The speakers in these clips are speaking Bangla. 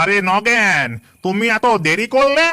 আরে নগেন, তুমি এত দেরি করলে?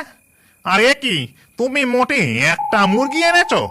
আরে কি, তুমি মোটে একটা মুরগি এনেছো?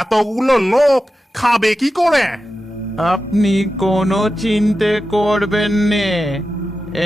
এতগুলো লোক খাবে কি করে? আপনি কোনো চিন্তে করবেন নে।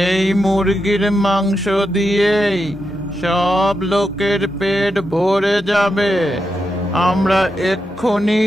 এই মুরগির মাংস দিয়েই সব লোকের পেট ভরে যাবে। আমরা এক্ষুনি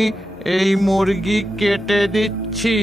এই মুরগি কেটে দিচ্ছি।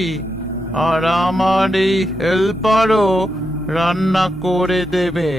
আর আমার এই হেল্পারও রান্না করে দেবে।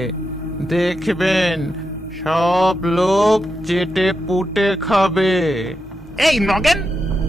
দেখবেন সব লোক চেটে পুটে খাবে। এই নগেন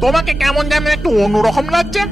তোমাকে কেমন যেন একটু অন্যরকম লাগছে।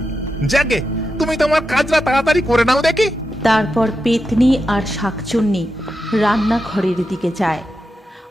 যাকে তুমি তোমার কাজটা তাড়াতাড়ি করে নাও দেখি। তারপর পেতনি আর শাকচুন্নি রান্নাঘরের দিকে যায়।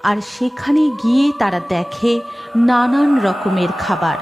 আর সেখানে গিয়ে তারা দেখে নানান রকমের খাবার।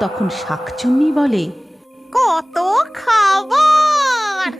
তখন শাকচুন্নি বলে কত খাবার!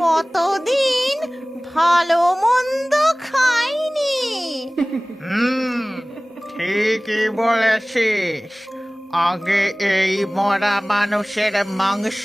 কতদিন ভালো মন্দ খাইনি? হুম ঠিকই বলেছিস। আগে এই মরা মানুষের মাংস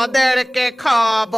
ওদেরকে খাব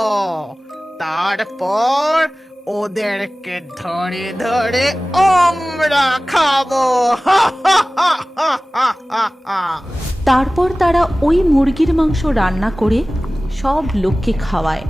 তারপর ওদেরকে ধরে ধরে আমরা খাব। তারপর তারা ওই মুরগির মাংস রান্না করে সব লোককে খাওয়ায়।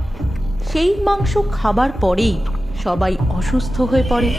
সেই মাংস খাবার পরেই সবাই অসুস্থ হয়ে পড়ে।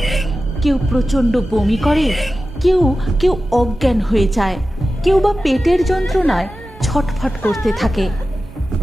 কেউ প্রচণ্ড বমি করে, কেউ কেউ অজ্ঞান হয়ে যায়। কেউ বা পেটের যন্ত্রণায় ছটফট করতে থাকে।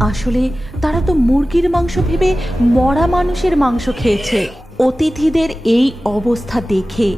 আসলে তারা তো মুরগির মাংস ভেবে মরা মানুষের মাংস খেয়েছে। অতিথিদের এই অবস্থা দেখে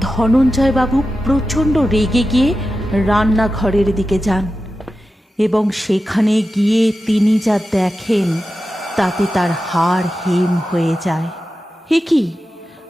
ধনঞ্জয় বাবু প্রচণ্ড রেগে গিয়ে রান্নাঘরের দিকে যান। এবং সেখানে গিয়ে তিনি যা দেখেন তাতে তার হাড় হিম হয়ে যায়। হে কি?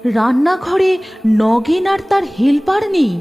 রান্নাঘরে নগেন আর তার হেল্পার নেই?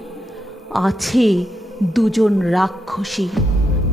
আছে দুজন রাক্ষসী।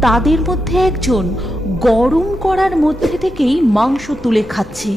তাদের মধ্যে একজন গরম করার মধ্যে থেকেই মাংস তুলে খাচ্ছে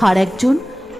আর একজন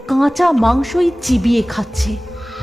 কাঁচা মাংসই চিবিয়ে খাচ্ছে।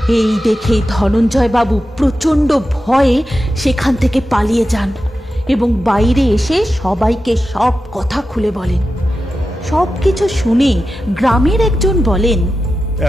এই দেখে ধনঞ্জয় বাবু প্রচণ্ড ভয়ে সেখান থেকে পালিয়ে যান এবং বাইরে এসে সবাইকে সব কথা খুলে বলেন। সব কিছু শুনে গ্রামের একজন বলেন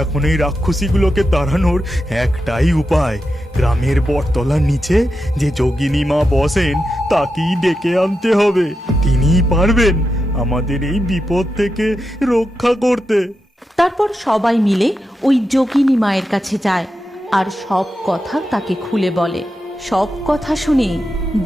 এখন এই রাক্ষসীগুলোকে তাড়ানোর একটাই উপায়। গ্রামের বটতলার নিচে যে যোগিনী মা বসেন তাকেই ডেকে আনতে হবে। তিনিই পারবেন আমাদের এই বিপদ থেকে রক্ষা করতে। তারপর সবাই মিলে ওই যোগিনী মায়ের কাছে যায় আর সব কথা তাকে খুলে বলে। সব কথা শুনে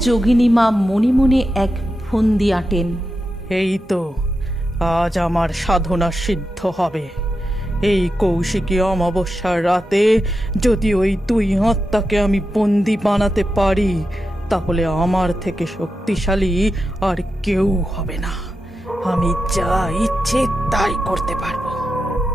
যোগিনী মা মনে মনে এক ফন্দি আঁটেন। এই তো আজ আমার সাধনা সিদ্ধ হবে। এই কৌশিকী অমাবস্যার রাতে যদি ওই দুই আত্মাকে আমি বন্দি বানাতে পারি, তাহলে আমার থেকে শক্তিশালী আর কেউ হবে না। আমি যা ইচ্ছে তাই করতে পারব।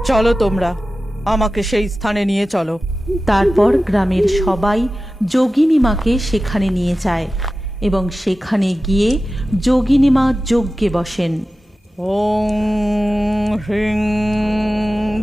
চলো তোমরা, আমাকে সেই স্থানে নিয়ে চলো। তারপর গ্রামের সবাই যোগিনী মাকে সেখানে নিয়ে যায় এবং সেখানে গিয়ে যোগিনী মা যজ্ঞে বসেন। ওং হ্রিং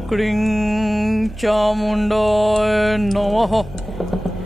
ক্রিং চামুণ্ডায় নমঃ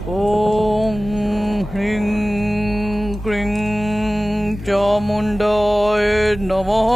ওং হ্রিং ক্রিং চামুণ্ডায় নমঃ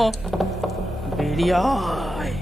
বেরিয়ায়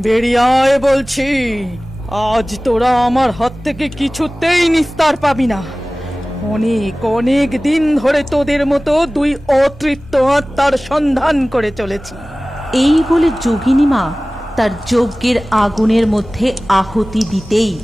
বেরিয়ায় বলছি, আজ তোরা আমার হাত থেকে কিছুতেই নিস্তার পাবি না। অনেক অনেক দিন ধরে তোদের মতো দুই অতৃপ্ত আত্মার সন্ধান করে চলেছি। এই বলে যোগিনী মা তার যজ্ঞের আগুনের মধ্যে আহুতি দিতেই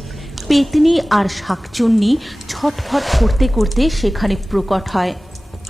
পেতনি আর শাকচুন্নি ছটফট করতে করতে সেখানে প্রকট হয়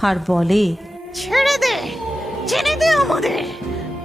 আর বলে ছেড়ে দে ছেড়ে দে আমাদের।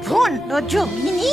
ভণ্ড যোগিনী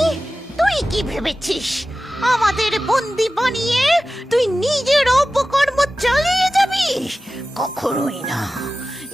তুই কি ভেবেছিস? আমাদের বন্দি বানিয়ে তুই নিজের অপকর্ম চালিয়ে যাবি কখনোই না।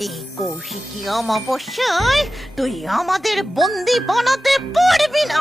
এই কৌশিকী অমাবস্যায় তুই আমাদের বন্দি বানাতে পারবি না।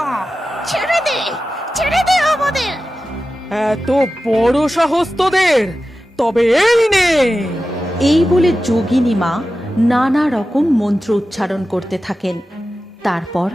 ছেড়ে দে ছেড়ে দে আমাদের। এত বড় সাহস তোদের তবে এই নে। এই বলে যোগিনী মা নানা রকম মন্ত্র উচ্চারণ করতে থাকেন। তারপর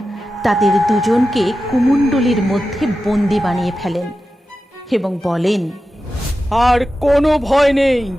তাদের দুজনকে কুমণ্ডলীর মধ্যে বন্দি বানিয়ে ফেলেন এবং বলেন আর কোনো ভয় নেই।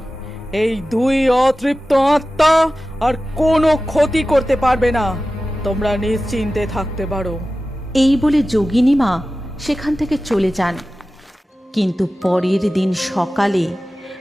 এই দুই অতৃপ্ত আত্মা আর কোনো ক্ষতি করতে পারবে না। তোমরা নিশ্চিন্তে থাকতে পারো। এই বলে যোগিনী মা সেখান থেকে চলে যান। কিন্তু পরের দিন সকালে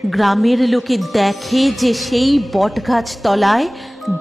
গ্রামের লোকে দেখে যে সেই বটগাছ তলায়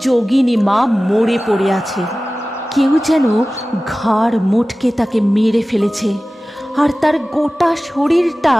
যোগিনী মা মরে পড়ে আছে। কেউ যেন ঘাড় মুটকে তাকে মেরে ফেলেছে, আর তার গোটা শরীরটা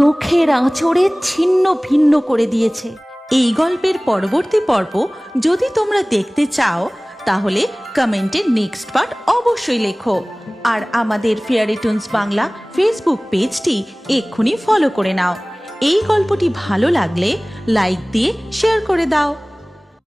নখের আঁচড়ে ছিন্ন ভিন্ন করে দিয়েছে। এই গল্পের পরবর্তী পর্ব যদি তোমরা দেখতে চাও, তাহলে কমেন্টে নেক্সট পার্ট অবশ্যই লেখো। আর আমাদের ফেয়ারি টুনস বাংলা ফেসবুক পেজটি এক্ষুনি ফলো করে নাও। এই গল্পটি ভালো লাগলে লাইক দিয়ে শেয়ার করে দাও।